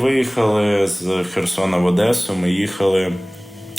Виїхали з Херсона в Одесу. Ми їхали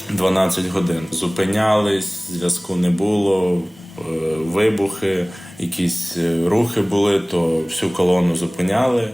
12 годин. Зупинялись, зв'язку не було, е, вибухи, якісь е, рухи були, то всю колону зупиняли.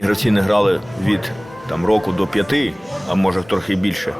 Гравці не грали від там, року до п'яти, а може трохи більше.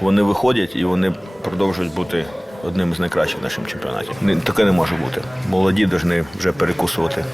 Вони виходять і вони продовжують бути одним з найкращих в нашому чемпіонаті. Таке не може бути. Молоді повинні вже перекусувати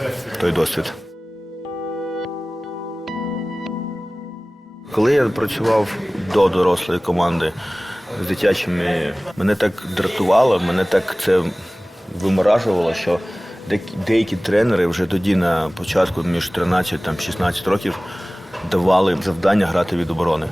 той досвід. Коли я працював до дорослої команди з дитячими, мене так дратувало, мене так це виморажувало, що деякі- тренери вже тоді на початку між 13 та 16 років давали завдання грати від оборони,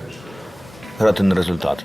грати на результат.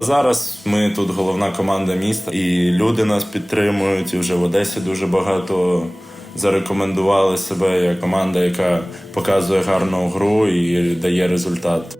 Зараз ми тут головна команда міста, і люди нас підтримують. І вже в Одесі дуже багато зарекомендували себе як команда, яка показує гарну гру і дає результат.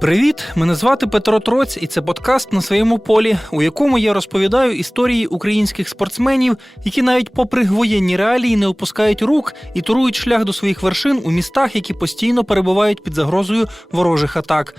Привіт! Мене звати Петро Троць, і це подкаст на своєму полі, у якому я розповідаю історії українських спортсменів, які навіть попри воєнні реалії не опускають рук і турують шлях до своїх вершин у містах, які постійно перебувають під загрозою ворожих атак.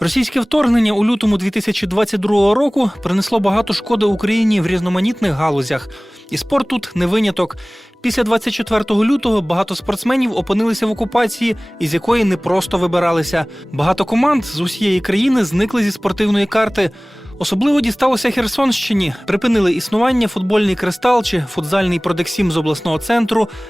Російське вторгнення у лютому 2022 року принесло багато шкоди Україні в різноманітних галузях. І спорт тут не виняток. Після 24 лютого багато спортсменів опинилися в окупації, із якої не просто вибиралися. Багато команд з усієї країни зникли зі спортивної карти. Особливо дісталося Херсонщині. Припинили існування футбольний кристал чи футзальний продексім з обласного центру,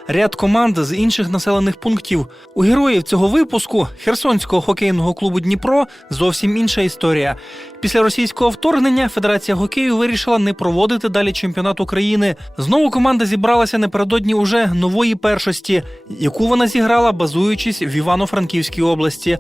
ряд команд з інших населених пунктів. У героїв цього випуску Херсонського хокейного клубу Дніпро зовсім інша історія. Після російського вторгнення Федерація хокею вирішила не проводити далі чемпіонат України. Знову команда зібралася напередодні уже нової першості, яку вона зіграла, базуючись в Івано-Франківській області.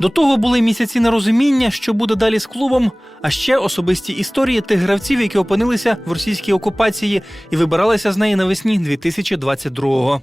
До того були місяці нерозуміння, що буде далі з клубом, а ще особисті історії тих гравців, які опинилися в російській окупації і вибиралися з неї навесні 2022-го.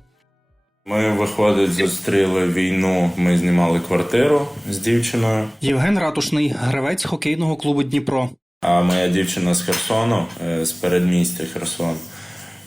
Ми, виходить, зустріли війну. Ми знімали квартиру з дівчиною. Євген Ратушний, гравець хокейного клубу Дніпро. А моя дівчина з Херсону, е, з передмістя Херсон.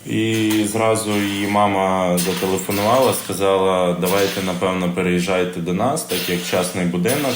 І зразу її мама зателефонувала, сказала: давайте, напевно, переїжджайте до нас, так як частний будинок.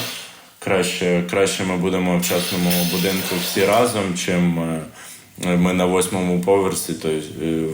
Краще, краще ми будемо в частному будинку всі разом, чим е, ми на восьмому поверсі, тобто е,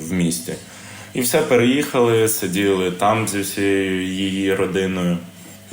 в місті. І все переїхали, сиділи там зі всією її родиною.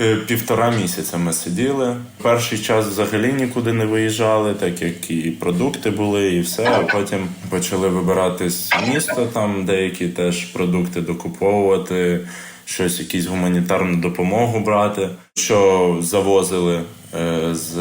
Е, Півтора місяця ми сиділи. Перший час взагалі нікуди не виїжджали, так як і продукти були, і все. А потім почали вибиратись в місто, там деякі теж продукти докуповувати, щось, якусь гуманітарну допомогу брати, що завозили е, з,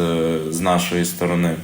з нашої сторони.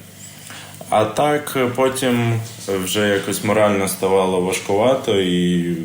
А так потім вже якось морально ставало важкувато і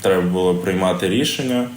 треба було приймати рішення,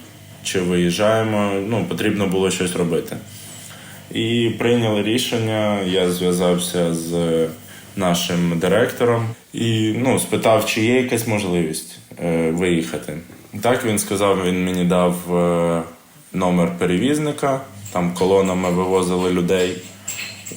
чи виїжджаємо. Ну, потрібно було щось робити. І прийняли рішення. Я зв'язався з нашим директором і ну, спитав, чи є якась можливість е, виїхати. Так він сказав, він мені дав е, номер перевізника, там колонами вивозили людей.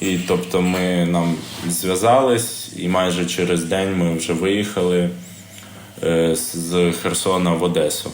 І тобто ми нам зв'язались, і майже через день ми вже виїхали е, з Херсона в Одесу.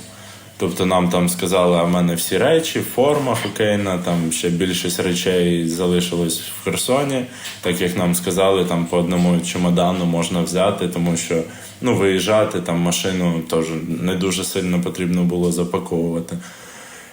Тобто нам там сказали, а в мене всі речі, форма хокейна, там ще більшість речей залишилось в Херсоні. Так як нам сказали, там по одному чемодану можна взяти, тому що ну, виїжджати там машину теж не дуже сильно потрібно було запаковувати.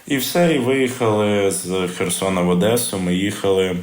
І все, і виїхали з Херсона в Одесу. Ми їхали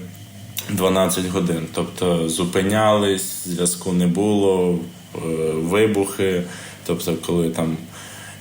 12 годин. Тобто зупинялись, зв'язку не було, е, вибухи. Тобто, коли там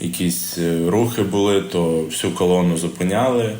якісь е, рухи були, то всю колону зупиняли.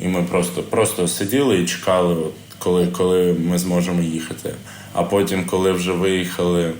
І ми просто, просто сиділи і чекали, коли, коли ми зможемо їхати. А потім, коли вже виїхали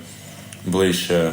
ближче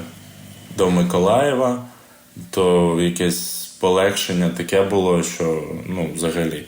до Миколаєва, то якесь полегшення таке було, що ну, взагалі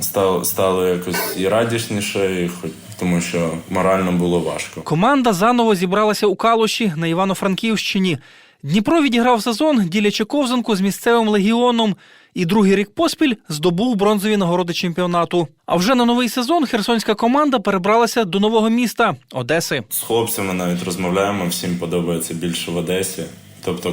стало, стало якось і радісніше, і хоч тому що морально було важко. Команда заново зібралася у Калуші на Івано-Франківщині. Дніпро відіграв сезон, ділячи ковзанку з місцевим легіоном. І другий рік поспіль здобув бронзові нагороди чемпіонату. А вже на новий сезон херсонська команда перебралася до нового міста Одеси. З хлопцями навіть розмовляємо, всім подобається більше в Одесі. Тобто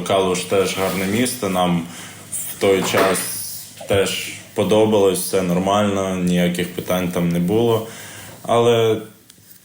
Калуш теж гарне місто. Нам в той час теж подобалось, все нормально, ніяких питань там не було. Але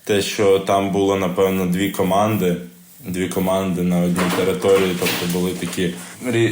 те, що там було, напевно, дві команди, дві команди на одній території, тобто були такі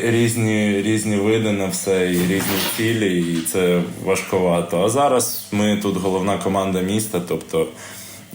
різні, різні види на все і різні цілі, і це важковато. А зараз ми тут головна команда міста, тобто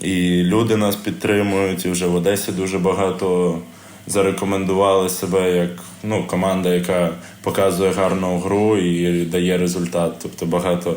і люди нас підтримують, і вже в Одесі дуже багато зарекомендували себе як ну, команда, яка показує гарну гру і дає результат. Тобто багато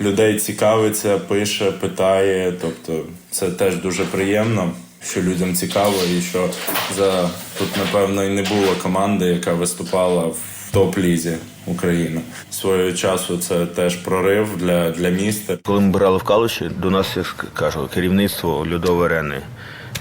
людей цікавиться, пише, питає. Тобто це теж дуже приємно, що людям цікаво, і що за тут, напевно, і не було команди, яка виступала в топ-лізі України. Свого часу це теж прорив для, для міста. Коли ми брали в Калуші, до нас, я кажу, керівництво льодової арени,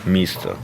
міста,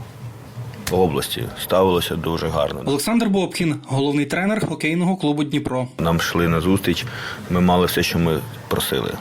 області ставилося дуже гарно. Олександр Бобкін, головний тренер хокейного клубу Дніпро. Нам йшли на зустріч, ми мали все, що ми просили.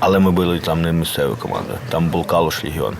Але ми були там не місцева команда, там був Калуш Легіон.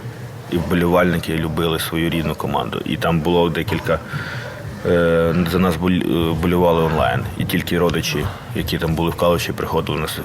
І вболівальники любили свою рідну команду. І там було декілька. е, За нас е, онлайн. І тільки родичі, які там були в Калуші, приходили нас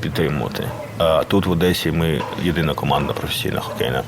підтримувати. А тут в Одесі ми єдина команда професійна хокейна.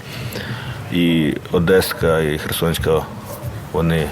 І Одеська, і Херсонська вони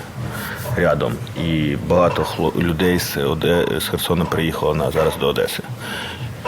рядом. І багато людей з, Оде... з Херсона приїхало на, зараз до Одеси.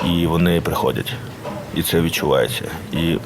І вони приходять. І це відчувається. І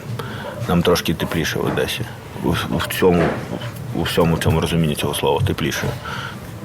нам трошки тепліше в Одесі. У, в цьому, у всьому цьому розумінні цього слова тепліше.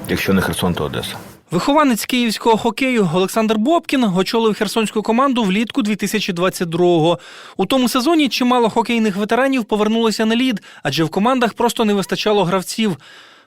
Якщо не Херсон, то Одеса. Вихованець київського хокею Олександр Бобкін очолив херсонську команду влітку 2022-го. У тому сезоні чимало хокейних ветеранів повернулося на лід, адже в командах просто не вистачало гравців.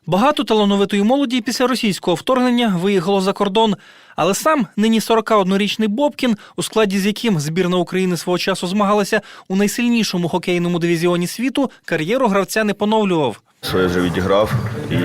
Багато талановитої молоді після російського вторгнення виїхало за кордон. Але сам нині 41-річний Бобкін, у складі з яким збірна України свого часу змагалася у найсильнішому хокейному дивізіоні світу, кар'єру гравця не поновлював. Своє вже відіграв і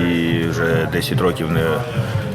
вже 10 років не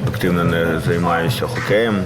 активно не займаюся хокеєм.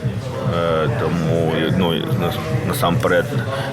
Е, Тому ну, насамперед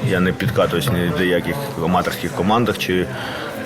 я не підкатуюсь ні до яких аматорських командах чи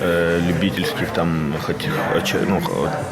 е, любительських там хоч, ну,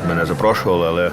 мене запрошували, але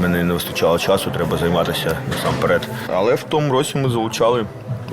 мене не вистачало часу, треба займатися насамперед. Але в тому році ми залучали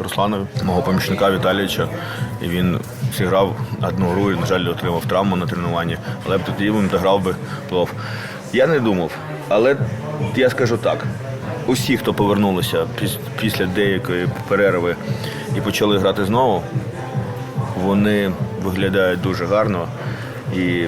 Руслана, мого помічника Віталійовича, і він зіграв одну гру і, на жаль, отримав травму на тренуванні. Але б тоді він дограв би плов. Я не думав, але я скажу так: усі, хто повернулися піс- після деякої перерви і почали грати знову, вони виглядають дуже гарно і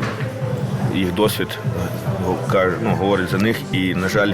їх досвід ну, говорить за них. І, на жаль,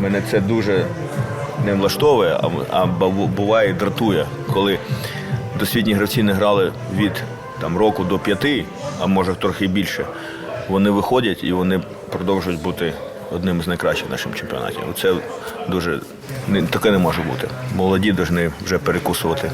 мене це дуже не влаштовує, а, а буває і дратує, коли досвідні гравці не грали від там, року до п'яти, а може трохи більше. Вони виходять і вони продовжують бути одним з найкращих в нашому чемпіонаті. Це дуже таке не може бути. Молоді повинні вже перекусувати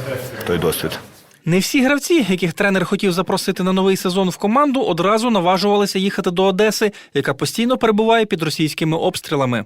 той досвід. Не всі гравці, яких тренер хотів запросити на новий сезон в команду, одразу наважувалися їхати до Одеси, яка постійно перебуває під російськими обстрілами.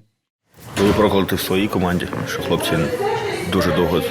Були прокляти в своїй команді, що хлопці дуже довго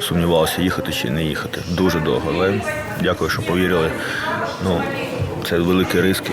сумнівалися, їхати чи не їхати. Дуже довго. Але дякую, що повірили. Ну, це великі риски,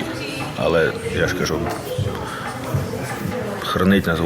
але я ж кажу, хранить нас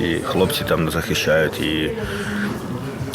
І хлопці там захищають, і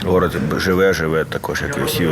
город живе, живе також, як і всі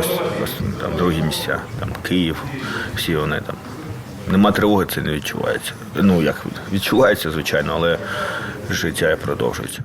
там другі місця, там Київ, всі вони там. Нема тривоги, це не відчувається. Ну як відчувається, звичайно, але життя продовжується.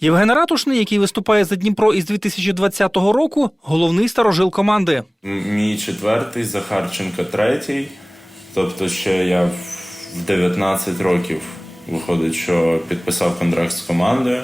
Євген Ратушний, який виступає за Дніпро із 2020 року, головний старожил команди. Мій четвертий, Захарченко третій. Тобто ще я в 19 років виходить, що підписав контракт з командою.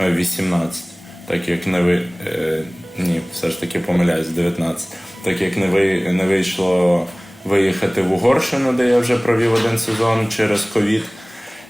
Е, 18. Так як не ви. Е, ні, все ж таки помиляюсь, 19. Так як не, ви, не вийшло виїхати в Угорщину, де я вже провів один сезон через ковід.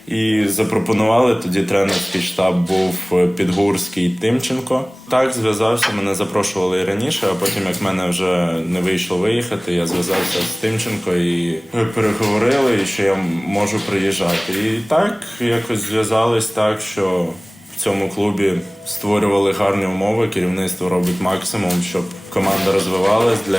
І запропонували тоді тренерський штаб був е, Підгурський Тимченко. Так зв'язався. Мене запрошували і раніше, а потім, як мене вже не вийшло виїхати, я зв'язався з Тимченко і переговорили, і що я можу приїжджати. І так якось зв'язались так, що в цьому клубі створювали гарні умови. Керівництво робить максимум, щоб команда розвивалась для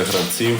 гравців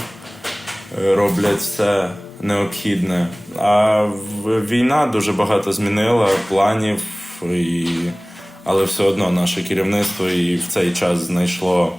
е, роблять все необхідне. А війна дуже багато змінила планів, і... але все одно наше керівництво і в цей час знайшло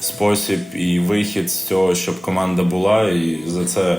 спосіб і вихід з цього, щоб команда була. І за це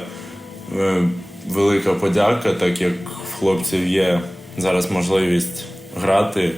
е, велика подяка, так як в хлопців є зараз можливість грати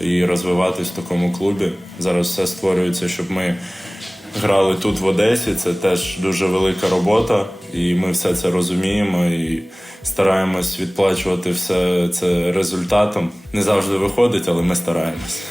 і розвиватись в такому клубі. Зараз все створюється, щоб ми грали тут в Одесі. Це теж дуже велика робота, і ми все це розуміємо і стараємось відплачувати все це результатом. Не завжди виходить, але ми стараємось.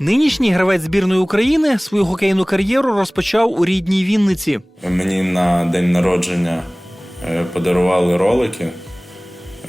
Нинішній гравець збірної України свою хокейну кар'єру розпочав у рідній Вінниці. Мені на день народження е, подарували ролики.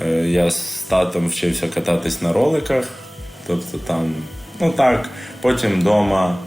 Е, Я з татом вчився кататись на роликах. Тобто там, ну так, потім вдома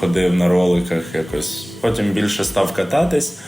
ходив на роликах якось. Потім більше став кататись.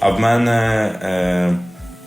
А в мене е,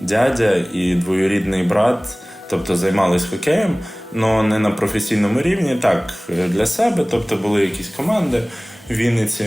дядя і двоюрідний брат, тобто займались хокеєм, але не на професійному рівні, так, для себе. Тобто були якісь команди в Вінниці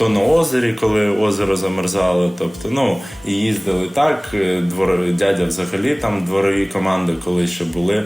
то на озері, коли озеро замерзало. Тобто, ну, і їздили так. е, Двор... Дядя взагалі там дворові команди, коли ще були.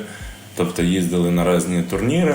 Тобто їздили на різні турніри.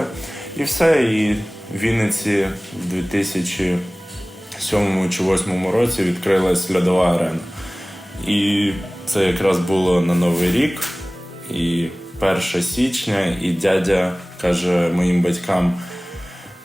І все. І Вінниці в 2007 чи 2008 році відкрилась льодова арена. І це якраз було на Новий рік. І 1 січня, і дядя каже моїм батькам: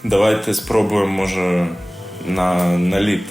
давайте спробуємо, може, на, на літ.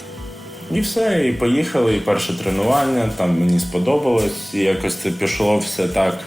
І все, і поїхали, і перше тренування, там мені сподобалось, і якось це пішло все так,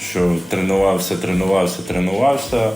що тренувався, тренувався, тренувався.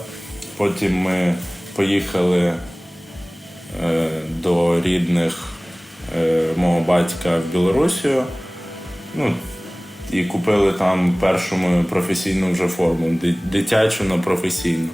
Потім ми поїхали е, до рідних е, мого батька в Білорусію. Ну, і купили там першу мою професійну вже форму, дитячу, але професійну.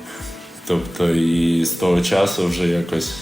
Тобто і з того часу вже якось,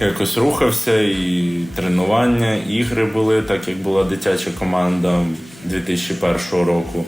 якось рухався, і тренування, ігри були, так як була дитяча команда 2001 року.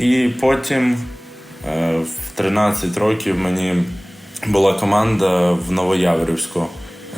І потім е, 13 років мені була команда в Новояворівську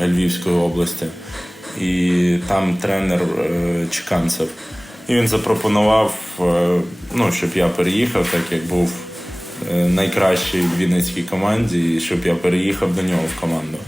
Львівської області. І там тренер е, Чеканцев. І він запропонував, е, ну, щоб я переїхав, так як був е, найкращий в Вінницькій команді, і щоб я переїхав до нього в команду.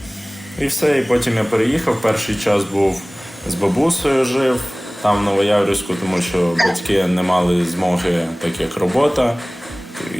І все, і потім я переїхав. Перший час був з бабусею жив там в Новояврівську, тому що батьки не мали змоги, так як робота.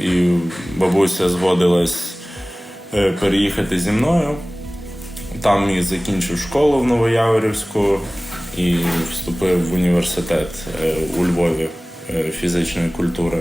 І бабуся згодилась е, переїхати зі мною. Там і закінчив школу в Новояворівську і вступив в університет е, у Львові е, фізичної культури.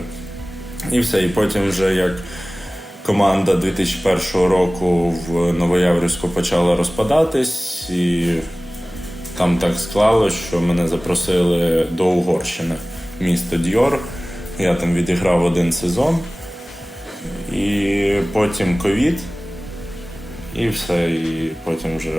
І все. І потім, вже як команда 2001 року в Новояворівську почала розпадатись, і там так склалось, що мене запросили до Угорщини, місто Дьор. Я там відіграв один сезон. І потім ковід. І все, і потім вже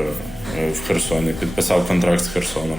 е, в Херсоні підписав контракт з Херсоном.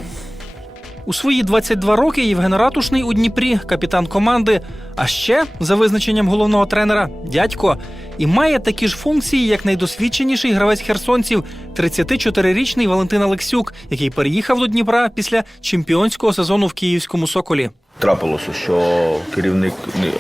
У свої 22 роки Євген Ратушний у Дніпрі, капітан команди. А ще, за визначенням головного тренера, дядько, і має такі ж функції, як найдосвідченіший гравець херсонців, 34-річний Валентин Алексюк, який переїхав до Дніпра після чемпіонського сезону в київському соколі. Трапилося, що керівник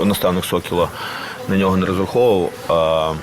наставник Сокіла на нього не розраховував, а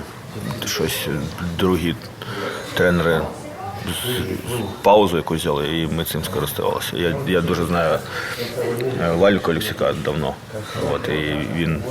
щось другі тренери паузу якусь взяли, і ми цим скористувалися. Я, я дуже знаю е, Вальку Олексіка давно. От, і він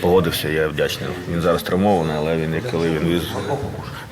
погодився, я вдячний. Він зараз травмований, але він, коли він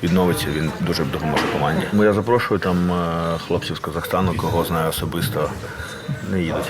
відновиться, він дуже допоможе команді. Я запрошую там е, хлопців з Казахстану, кого знаю особисто, не їдуть.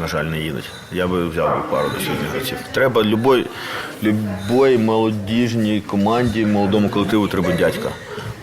На жаль, не їдуть. Я би взяв би пару досвідних гравців. Треба любой, любой молодіжній команді, молодому колективу треба дядька.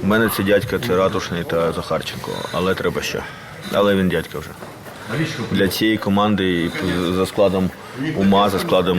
У мене це дядька, це Ратушний та Захарченко, але треба ще. Але він дядька вже. для цієї команди і за складом ума, за складом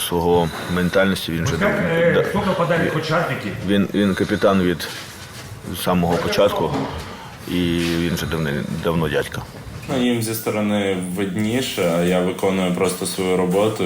свого ментальності він вже участники? він, він капітан від самого початку, і він вже давно, давно дядька. Ну, їм зі сторони видніше, а я виконую просто свою роботу.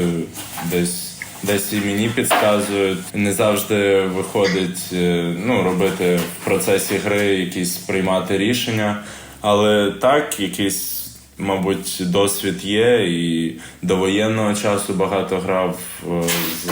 Десь, десь і мені підказують. Не завжди виходить е, ну, робити в процесі гри якісь приймати рішення. Але так, якийсь, мабуть, досвід є, і до воєнного часу багато грав е, з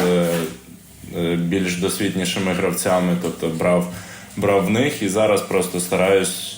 е, більш досвіднішими гравцями, тобто брав, брав в них і зараз просто стараюсь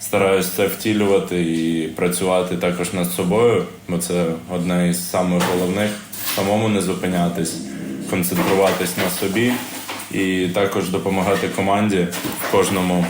стараюсь це втілювати і працювати також над собою, бо це одне із самих головних самому не зупинятись, концентруватись на собі і також допомагати команді в кожному,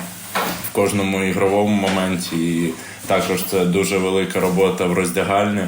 в кожному ігровому моменті. І також це дуже велика робота в роздягальні.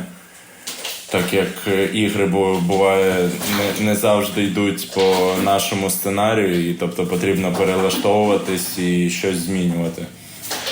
Так як е, ігри буває не, не завжди йдуть по нашому сценарію, і тобто потрібно перелаштовуватись і щось змінювати.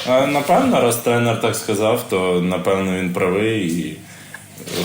Напевно, раз тренер так сказав, то напевно він правий. І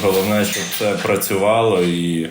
головне, щоб це працювало і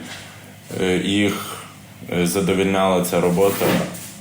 е, їх е, задовільняла ця робота.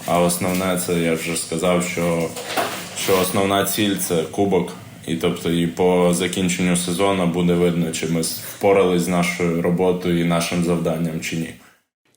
А основне це я вже сказав, що, що основна ціль це кубок. І тобто і по закінченню сезону буде видно, чи ми впорались з нашою роботою і нашим завданням чи ні.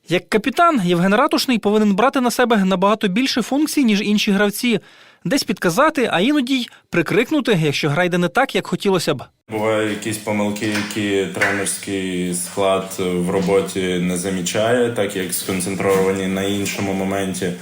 Як капітан, Євген Ратушний повинен брати на себе набагато більше функцій, ніж інші гравці, десь підказати, а іноді й прикрикнути, якщо гра йде не так, як хотілося б. Бувають якісь помилки, які тренерський склад в роботі не замічає, так як сконцентровані на іншому моменті.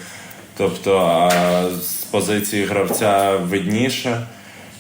Тобто, а з позиції гравця видніше.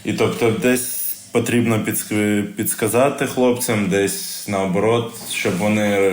І тобто, десь потрібно підск- підсказати хлопцям, десь наоборот, щоб вони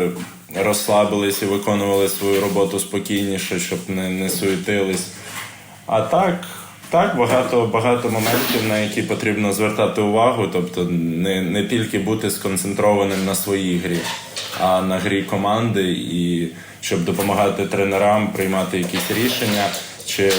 розслабились і виконували свою роботу спокійніше, щоб не, не суетились. А так, так, багато, багато моментів, на які потрібно звертати увагу. Тобто не, не тільки бути сконцентрованим на своїй грі, а на грі команди, і щоб допомагати тренерам приймати якісь рішення чи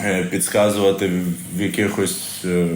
е, підказувати в якихось е,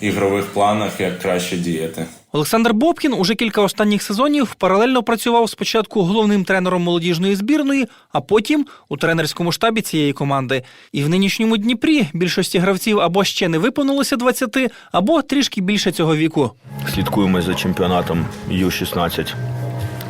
ігрових планах, як краще діяти. Олександр Бобкін уже кілька останніх сезонів паралельно працював спочатку головним тренером молодіжної збірної, а потім у тренерському штабі цієї команди. І в нинішньому Дніпрі більшості гравців або ще не виповнилося 20, або трішки більше цього віку. Слідкуємо за чемпіонатом Ю-16,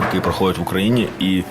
який проходить в Україні, і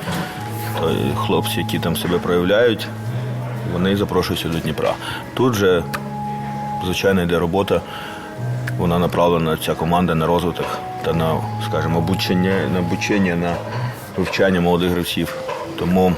то, хлопці, які там себе проявляють, вони запрошуються до Дніпра. Тут же, звичайно, йде робота. Вона направлена ця команда на розвиток та на, скажімо, обучення, на обучення, на вивчання молодих гравців. Тому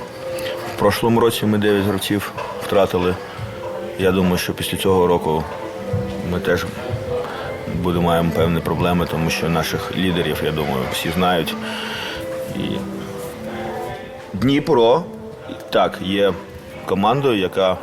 в прошлому році ми 9 гравців втратили. Я думаю, що після цього року ми теж буде маємо певні проблеми, тому що наших лідерів, я думаю, всі знають. І Дніпро так є командою, яка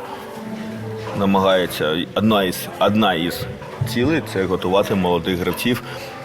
намагається одна із одна із цілей це готувати молодих гравців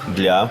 для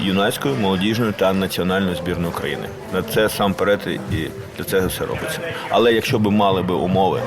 юнацької, молодіжної та національної збірної України. На це сам перед і для цього все робиться. Але якщо б мали би умови,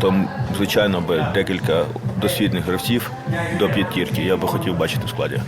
то звичайно би декілька досвідних гравців до п'ятірки я би хотів бачити в складі.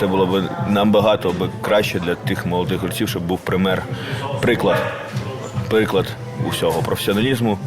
Це було б набагато краще для тих молодих гравців, щоб був пример, приклад, приклад усього професіоналізму.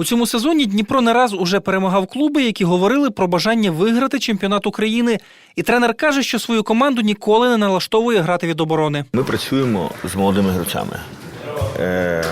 У цьому сезоні Дніпро не раз уже перемагав клуби, які говорили про бажання виграти чемпіонат України. І тренер каже, що свою команду ніколи не налаштовує грати від оборони. Ми працюємо з молодими гравцями. Е,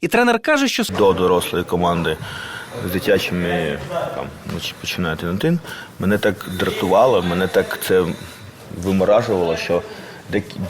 І тренер каже, що до дорослої команди з дитячими там, ну, чи починає тин мене так дратувало, мене так це виморажувало, що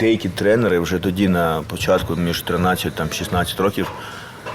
деякі, тренери вже тоді на початку між 13 там 16 років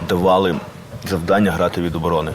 давали завдання грати від оборони,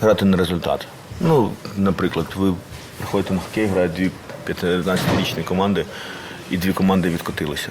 грати на результат. Ну, наприклад, ви приходите на хокей, грають дві 15-річні команди, і дві команди відкотилися.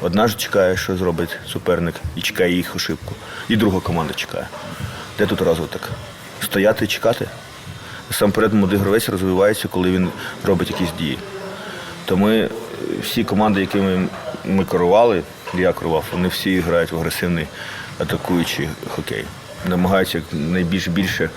Одна ж чекає, що зробить суперник, і чекає їх ошибку. І друга команда чекає. Де тут розвиток? Стояти чекати? Сам перед молодий гравець розвивається, коли він робить якісь дії. То ми е, всі команди, якими ми керували, я керував, вони всі грають в агресивний атакуючий хокей. Намагаються найбільш більше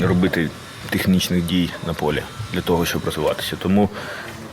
робити технічних дій на полі для того, щоб розвиватися. Тому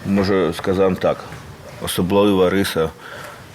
можу сказати так, особлива риса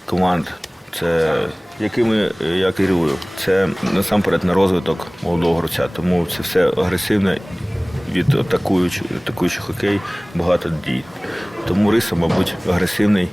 команд, це якими я керую, це насамперед на розвиток молодого гравця. Тому це все агресивне від атакуючого атакуючий хокей багато дій. Тому риса, мабуть, агресивний,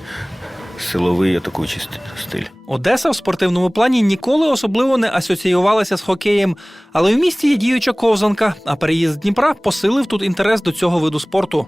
силовий атакуючий ст- стиль. Одеса в спортивному плані ніколи особливо не асоціювалася з хокеєм, але в місті є діюча ковзанка, а переїзд Дніпра посилив тут інтерес до цього виду спорту.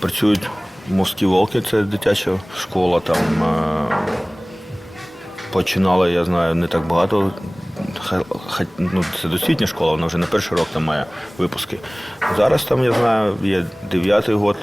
Працюють морські волки, це дитяча школа. Там е, починала, я знаю, не так багато. Ну, це досвітня школа, вона вже не перший рок там має випуски. Зараз там, я знаю, є 9-й год,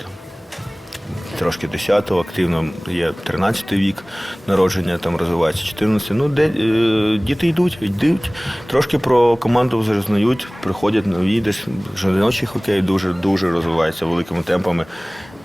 трошки 10-го, активно є 13-й вік народження, там розвивається 14 Ну, де, е, діти йдуть, йдуть, трошки про команду вже знають, приходять нові, десь жіночий хокей дуже дуже розвивається великими темпами.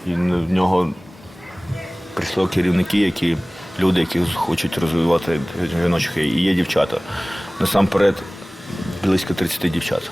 І в нього прийшли керівники, які люди, які хочуть розвивати жіночий хокей. І є дівчата. Насамперед близько 30 дівчат.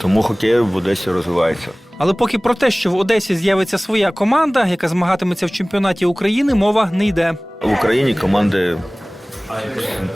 Тому хокей в Одесі розвивається. Але поки про те, що в Одесі з'явиться своя команда, яка змагатиметься в чемпіонаті України, мова не йде. В Україні команди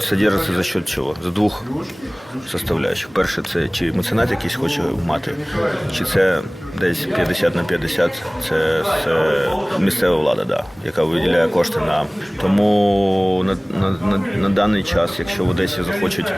содержаться за счет чого? За двох составляючих. Перше, це чи меценат якийсь хоче мати, чи це десь 50 на 50, це, це місцева влада, да, яка виділяє кошти на. Тому на, на, на, на даний час, якщо в Одесі захочуть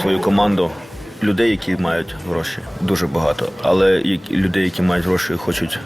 свою команду, людей, які мають гроші, дуже багато. Але людей, які мають гроші і хочуть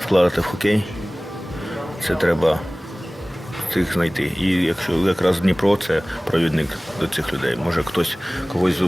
вкладати в хокей, це треба цих знайти. І якщо якраз Дніпро це провідник до цих людей. Може хтось когось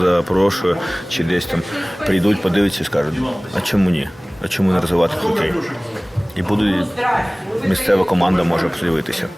запрошує чи десь там прийдуть, подивляться і скажуть, а чому ні? А чому не розвивати хокей? І буде місцева команда може з'явитися.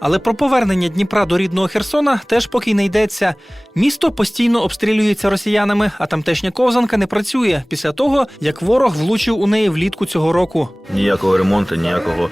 Але про повернення Дніпра до рідного Херсона теж поки не йдеться. Місто постійно обстрілюється росіянами, а тамтешня ковзанка не працює після того, як ворог влучив у неї влітку цього року. Ніякого ремонту, ніякого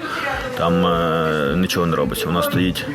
там е, нічого не робиться. Вона стоїть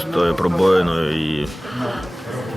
з тою пробоїною і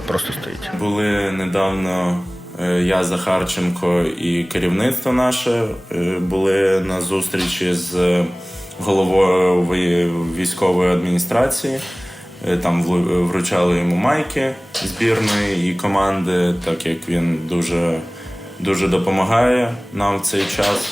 просто стоїть. Були недавно е, я, Захарченко і керівництво наше е, були на зустрічі з головою військової адміністрації. Е, Там вручали йому майки збірної і команди, так як він дуже, дуже допомагає нам в цей час.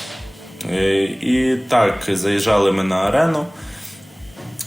Е, І так, заїжджали ми на арену.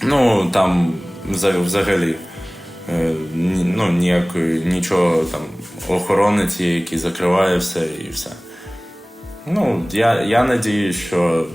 Ну, там взагалі е, ну, ніякої, нічого там охоронець є, який закриває все і все. Ну, я, я надію, що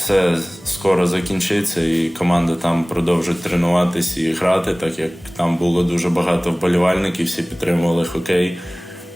все скоро закінчиться і команда там продовжить тренуватись і грати, так як там було дуже багато вболівальників, всі підтримували хокей.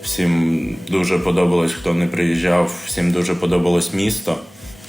Всім дуже подобалось, хто не приїжджав, всім дуже подобалось місто.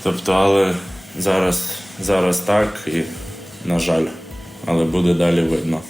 Тобто, але зараз, зараз так і, на жаль, але буде далі видно.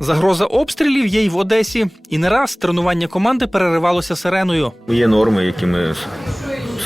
Загроза обстрілів є й в Одесі, і не раз тренування команди переривалося сиреною. Є норми, які ми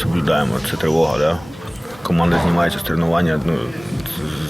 соблюдаємо. Це тривога, да? Команда знімається з тренування, ну,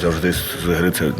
завжди з гри це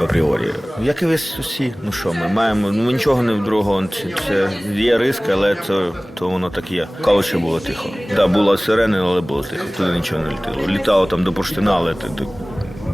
апріорі. Як і весь усі, ну що, ми маємо, ну нічого не другого. Це, є риск, але це, то воно так є. Калуче було тихо. Так, да, була сирена, але було тихо. Туди нічого не літало. Літало там до Бурштина, але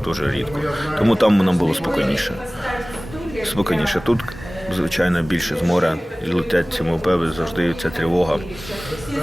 дуже рідко. Тому там нам було спокійніше. Спокійніше. Тут, звичайно, більше з моря і летять ці мопеви, завжди ця тривога.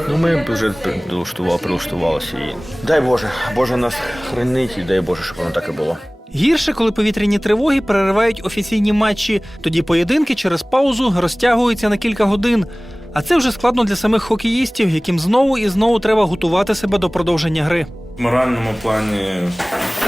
Ну, ми вже прилаштували, прилаштувалися і дай Боже, Боже нас хранить, і дай Боже, щоб воно так і було. Гірше, коли повітряні тривоги переривають офіційні матчі. Тоді поєдинки через паузу розтягуються на кілька годин. А це вже складно для самих хокеїстів, яким знову і знову треба готувати себе до продовження гри. В моральному плані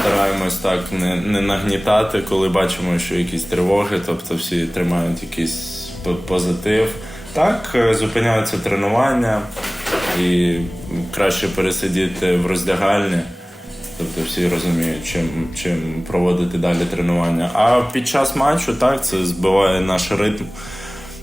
стараємось так не, не нагнітати, коли бачимо, що якісь тривоги, тобто всі тримають якийсь позитив. Так, е, зупиняються тренування і краще пересидіти в роздягальні. Тобто всі розуміють, чим, чим проводити далі тренування. А під час матчу так це збиває наш ритм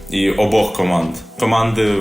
і обох команд. Команди,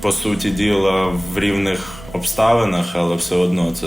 по суті діла, в рівних обставинах, але все одно це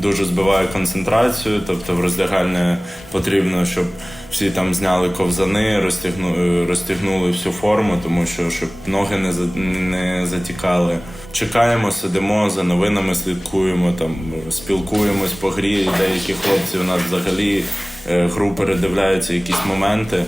дуже збиває концентрацію. Тобто в роздягальні потрібно, щоб всі там зняли ковзани, розтягнули, розтягнули всю форму, тому що щоб ноги не, не затікали. чекаємо, сидимо за новинами, слідкуємо там, спілкуємось по грі. Деякі хлопці у нас взагалі е, гру передивляються якісь моменти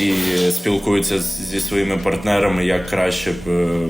і спілкуються зі своїми партнерами, як краще б е,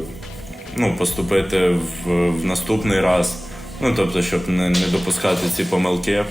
ну, поступити в, в наступний раз. Ну, тобто, щоб не, не допускати ці помилки.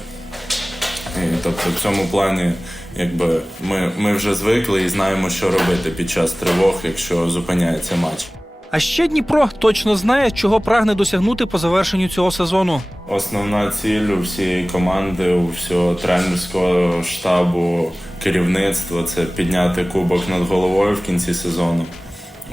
І, тобто, в цьому плані, якби ми, ми вже звикли і знаємо, що робити під час тривог, якщо зупиняється матч. А ще Дніпро точно знає, чого прагне досягнути по завершенню цього сезону. Основна ціль у всієї команди, у всього тренерського штабу, керівництва це підняти кубок над головою в кінці сезону.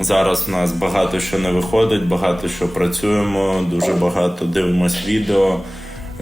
Зараз в нас багато що не виходить, багато що працюємо, дуже багато дивимось відео,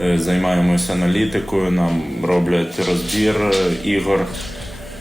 е, займаємося аналітикою, нам роблять розбір е, ігор,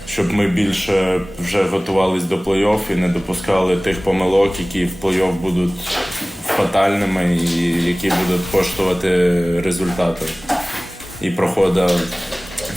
щоб ми більше вже готувались до плей-офф і не допускали тих помилок, які в плей-офф будуть фатальними і які будуть коштувати результати. І проходить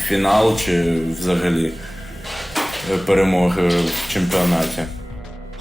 фінал чи взагалі е, перемоги в чемпіонаті.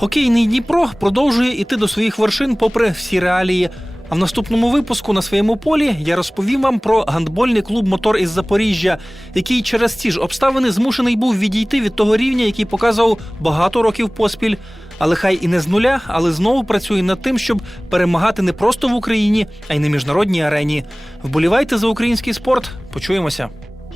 Хокейний Дніпро продовжує іти до своїх вершин попри всі реалії. А в наступному випуску на своєму полі я розповім вам про гандбольний клуб Мотор із Запоріжжя, який через ці ж обставини змушений був відійти від того рівня, який показував багато років поспіль. Але хай і не з нуля, але знову працює над тим, щоб перемагати не просто в Україні, а й на міжнародній арені. Вболівайте за український спорт. Почуємося.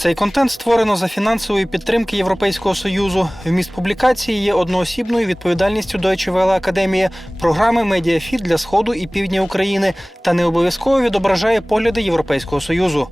Цей контент створено за фінансової підтримки Європейського союзу. Вміст публікації є одноосібною відповідальністю Deutsche Welle Академії, програми Медіафіт для сходу і півдня України та не обов'язково відображає погляди Європейського союзу.